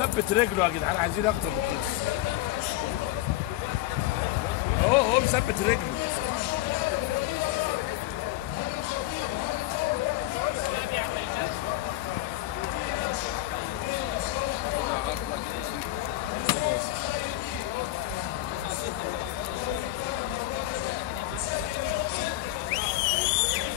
مثبت رجله يا جدعان عايزين أكتر من كده. أهو هو مثبت رجله.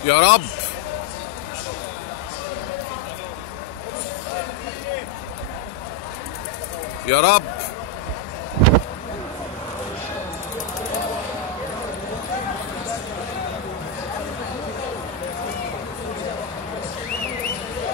يا رب. يا رب.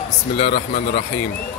بسم الله الرحمن الرحيم.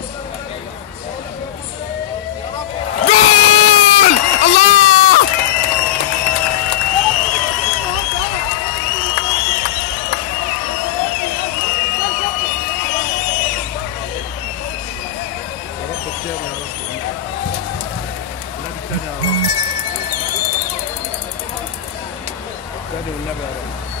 والنبي يا رب